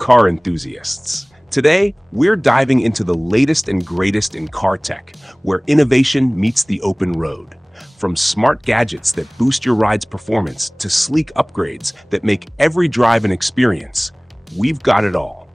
car enthusiasts. Today, we're diving into the latest and greatest in car tech, where innovation meets the open road. From smart gadgets that boost your ride's performance to sleek upgrades that make every drive an experience, we've got it all.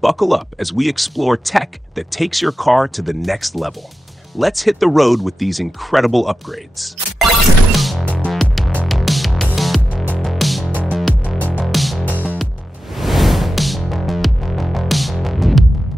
Buckle up as we explore tech that takes your car to the next level. Let's hit the road with these incredible upgrades.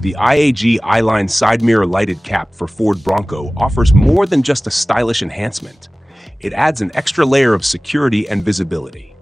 The IAG I-Line side mirror lighted cap for Ford Bronco offers more than just a stylish enhancement. It adds an extra layer of security and visibility.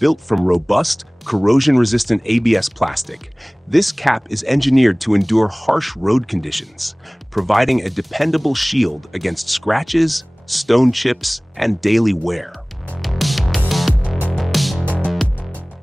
Built from robust, corrosion-resistant ABS plastic, this cap is engineered to endure harsh road conditions, providing a dependable shield against scratches, stone chips, and daily wear.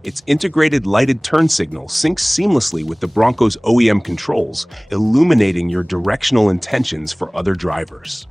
Its integrated lighted turn signal syncs seamlessly with the Bronco's OEM controls, illuminating your directional intentions for other drivers.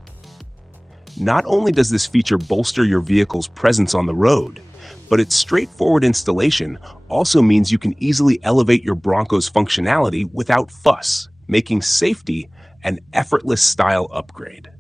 Not only does this feature bolster your vehicle's presence on the road, but its straightforward installation also means you can easily elevate your Bronco's functionality without fuss, making safety an effortless style upgrade.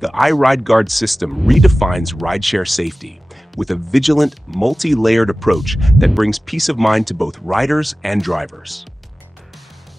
The iRideGuard system redefines rideshare safety with a vigilant, multi-layered approach that brings peace of mind to both riders and drivers.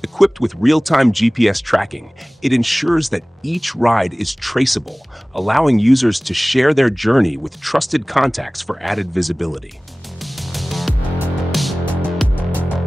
Equipped with real-time GPS tracking, it ensures that each ride is traceable, allowing users to share their journey with trusted contacts for added visibility.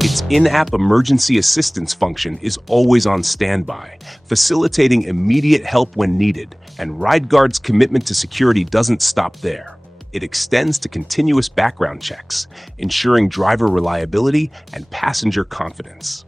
Its in-app emergency assistance function is always on standby, facilitating immediate help when needed, and RideGuard's commitment to security doesn't stop there. It extends to continuous background checks, ensuring driver reliability and passenger confidence.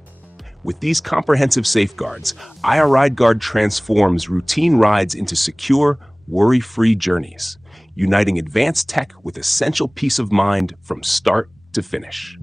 With these comprehensive safeguards, iRideGuard transforms routine rides into secure, worry-free journeys, uniting advanced tech with essential peace of mind from start to finish.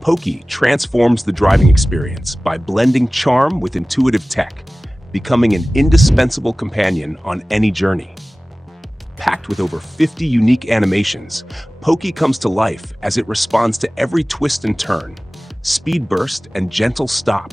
Poki transforms the driving experience by blending charm with intuitive tech, becoming an indispensable companion on any journey. Packed with over 50 unique animations, Poki comes to life as it responds to every twist and turn, speed burst and gentle stop,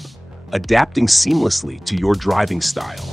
adapting seamlessly to your driving style.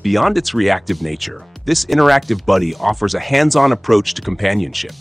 Beyond its reactive nature, this interactive buddy offers a hands-on approach to companionship,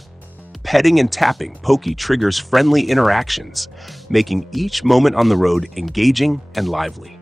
Petting and tapping Poki triggers friendly interactions, making each moment on the road engaging and lively.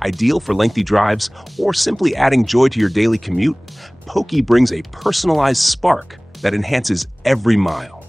Ideal for lengthy drives or simply adding joy to your daily commute, Poki brings a personalized spark that enhances every mile.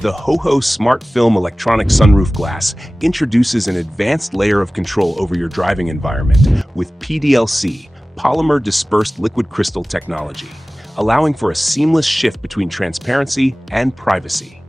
The HoHo Smart Film Electronic Sunroof Glass introduces an advanced layer of control over your driving environment with PDLC, Polymer Dispersed Liquid Crystal technology allowing for a seamless shift between transparency and privacy.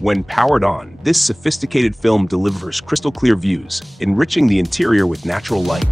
When powered on, this sophisticated film delivers crystal clear views, enriching the interior with natural light.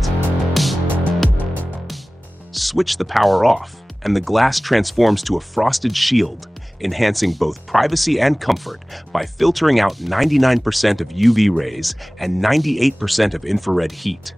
Switch the power off, and the glass transforms to a frosted shield, enhancing both privacy and comfort by filtering out 99% of UV rays and 98% of infrared heat,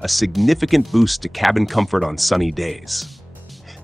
a significant boost to cabin comfort on sunny days.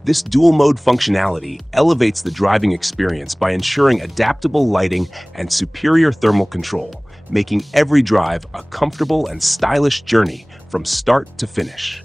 This dual mode functionality elevates the driving experience by ensuring adaptable lighting and superior thermal control, making every drive a comfortable and stylish journey from start to finish.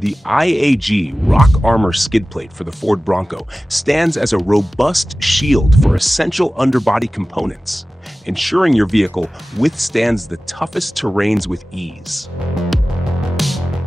The IAG Rock Armor skid plate for the Ford Bronco stands as a robust shield for essential underbody components, ensuring your vehicle withstands the toughest terrains with ease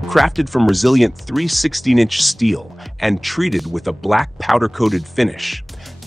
crafted from resilient 316-inch steel and treated with a black powder-coated finish.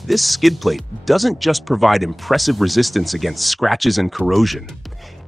This skid plate doesn't just provide impressive resistance against scratches and corrosion.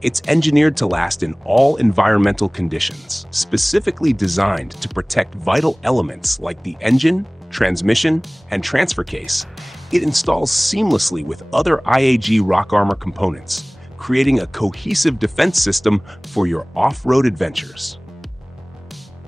It's engineered to last in all environmental conditions, specifically designed to protect vital elements like the engine, transmission, and transfer case. It installs seamlessly with other IAG rock armor components, creating a cohesive defense system for your off-road adventures.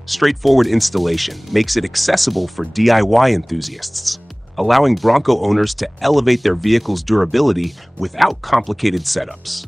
Straightforward installation makes it accessible for DIY enthusiasts, allowing Bronco owners to elevate their vehicle's durability without complicated setups.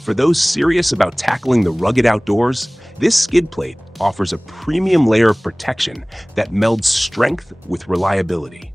For those serious about tackling the rugged outdoors, this skid plate offers a premium layer of protection that melds strength with reliability.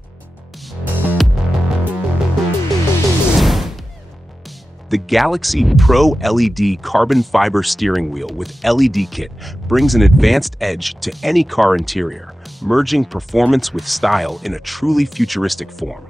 The Galaxy Pro LED carbon fiber steering wheel with LED kit brings an advanced edge to any car interior, merging performance with style in a truly futuristic form.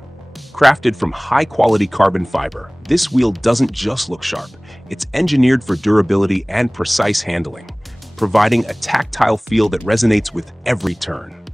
Crafted from high-quality carbon fiber, this wheel doesn't just look sharp, it's engineered for durability and precise handling, providing a tactile feel that resonates with every turn.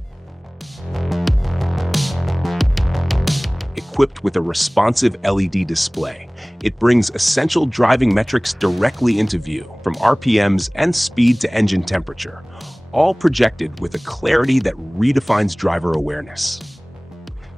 equipped with a responsive LED display. It brings essential driving metrics directly into view, from RPMs and speed to engine temperature, all projected with a clarity that redefines driver awareness.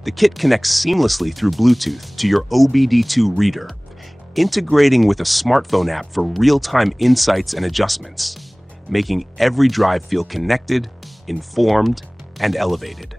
The kit connects seamlessly through Bluetooth to your OBD2 reader, integrating with a smartphone app for real-time insights and adjustments, making every drive feel connected, informed, and elevated.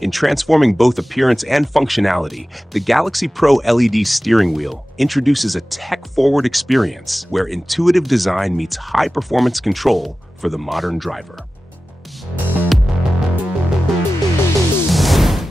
In transforming both appearance and functionality, the Galaxy Pro LED steering wheel introduces a tech-forward experience where intuitive design meets high-performance control for the modern driver.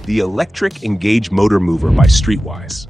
The Electric Engage Motor Mover by Streetwize.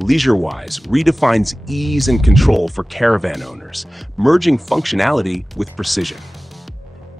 Leisurewize redefines ease and control for caravan owners, merging functionality with precision.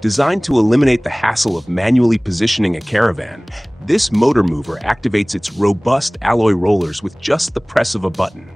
Designed to eliminate the hassle of manually positioning a caravan, this motor mover activates its robust alloy rollers with just the press of a button,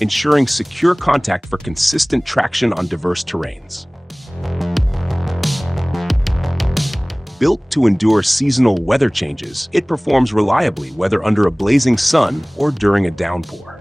ensuring secure contact for consistent traction on diverse terrains. Built to endure seasonal weather changes, it performs reliably whether under a blazing sun or during a downpour.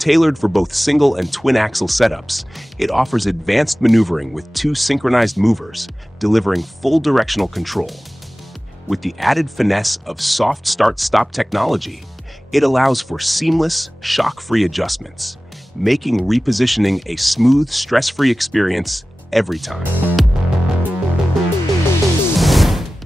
Tailored for both single and twin axle setups, it offers advanced maneuvering with two synchronized movers, delivering full directional control. With the added finesse of soft start-stop technology, it allows for seamless, shock-free adjustments, making repositioning a smooth, stress-free experience every time.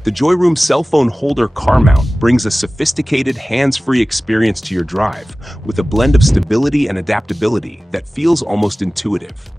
The Joyroom cell phone holder car mount brings a sophisticated hands-free experience to your drive with a blend of stability and adaptability that feels almost intuitive.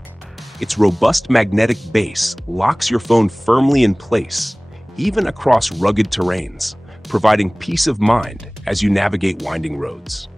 Its robust magnetic base locks your phone firmly in place, even across rugged terrains, providing peace of mind as you navigate winding roads.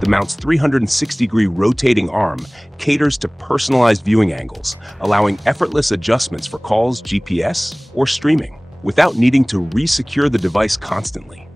The mount's 360-degree rotating arm caters to personalized viewing angles, allowing effortless adjustments for calls, GPS, or streaming, without needing to re-secure the device constantly.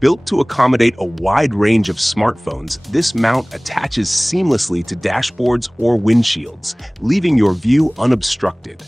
Built to accommodate a wide range of smartphones, this mount attaches seamlessly to dashboards or windshields, leaving your view unobstructed.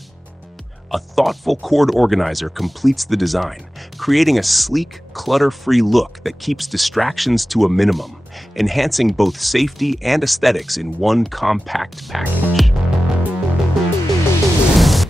A thoughtful cord organizer completes the design, creating a sleek, clutter-free look that keeps distractions to a minimum, enhancing both safety and aesthetics in one compact package.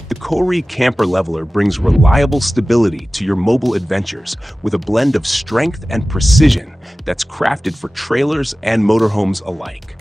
The Kohree Camper Leveler brings reliable stability to your mobile adventures with a blend of strength and precision that's crafted for trailers and motorhomes alike.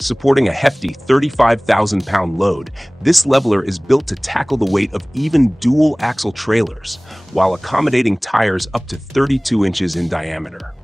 Supporting a hefty 35,000 pound load, this leveler is built to tackle the weight of even dual axle trailers, while accommodating tires up to 32 inches in diameter.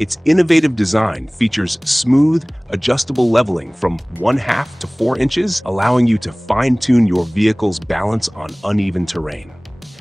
Its innovative design features smooth, adjustable leveling from 1 half to 4 inches, allowing you to fine-tune your vehicle's balance on uneven terrain.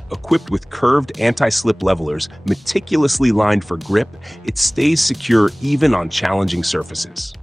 Equipped with curved anti-slip levelers meticulously lined for grip, it stays secure even on challenging surfaces.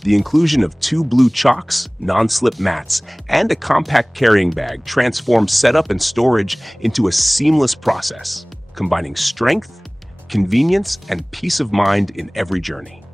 The inclusion of two blue chocks, non-slip mats, and a compact carrying bag transforms setup and storage into a seamless process, combining strength, convenience, and peace of mind in every journey.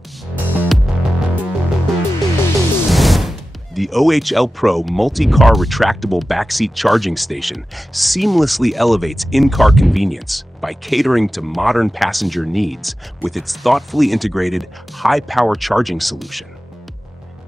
the OHL Pro multi-car retractable backseat charging station seamlessly elevates in-car convenience by catering to modern passenger needs with its thoughtfully integrated high-power charging solution.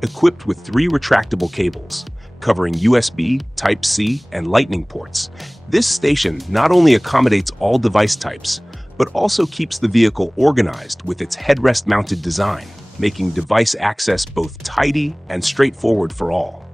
Equipped with three retractable cables, covering USB, Type-C, and Lightning ports, this station not only accommodates all device types, but also keeps the vehicle organized with its headrest-mounted design making device access both tidy and straightforward for all.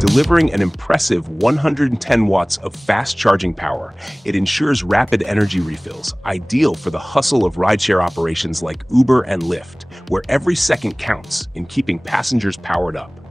Delivering an impressive 110 watts of fast charging power, it ensures rapid energy refills, ideal for the hustle of rideshare operations like Uber and Lyft, where every second counts in keeping passengers powered up.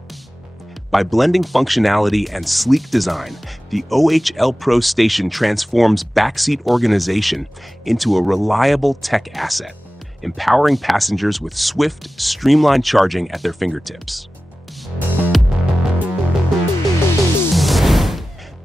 By blending functionality and sleek design, the OHL Pro Station transforms backseat organization into a reliable tech asset, empowering passengers with swift, streamlined charging at their fingertips.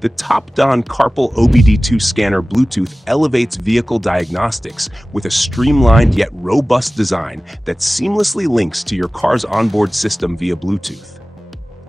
The Topdon Carpal OBD2 scanner Bluetooth elevates vehicle diagnostics with a streamlined yet robust design that seamlessly links to your car's onboard system via Bluetooth.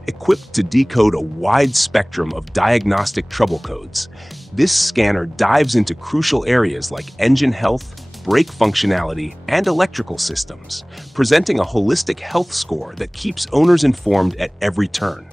Equipped to decode a wide spectrum of diagnostic trouble codes, this scanner dives into crucial areas like engine health, brake functionality, and electrical systems, presenting a holistic health score that keeps owners informed at every turn.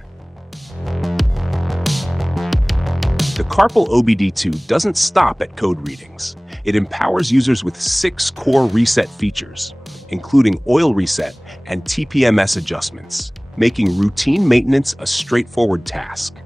The Carpal OBD2 doesn't stop at code readings. It empowers users with six core reset features, including oil reset and TPMS adjustments, making routine maintenance a straightforward task.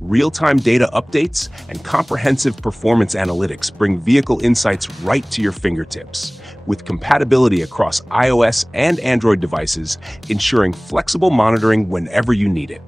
Real-time data updates and comprehensive performance analytics bring vehicle insights right to your fingertips, with compatibility across iOS and Android devices, ensuring flexible monitoring whenever you need it.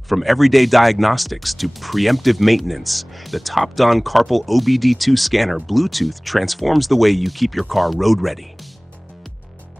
From everyday diagnostics to preemptive maintenance, the Topdon Carpal OBD2 scanner Bluetooth transforms the way you keep your car road ready.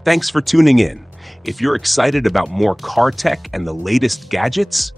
Thanks for tuning in. If you're excited about more car tech and the latest gadgets,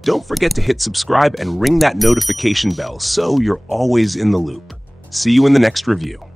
don't forget to hit subscribe and ring that notification bell so you're always in the loop. See you in the next review.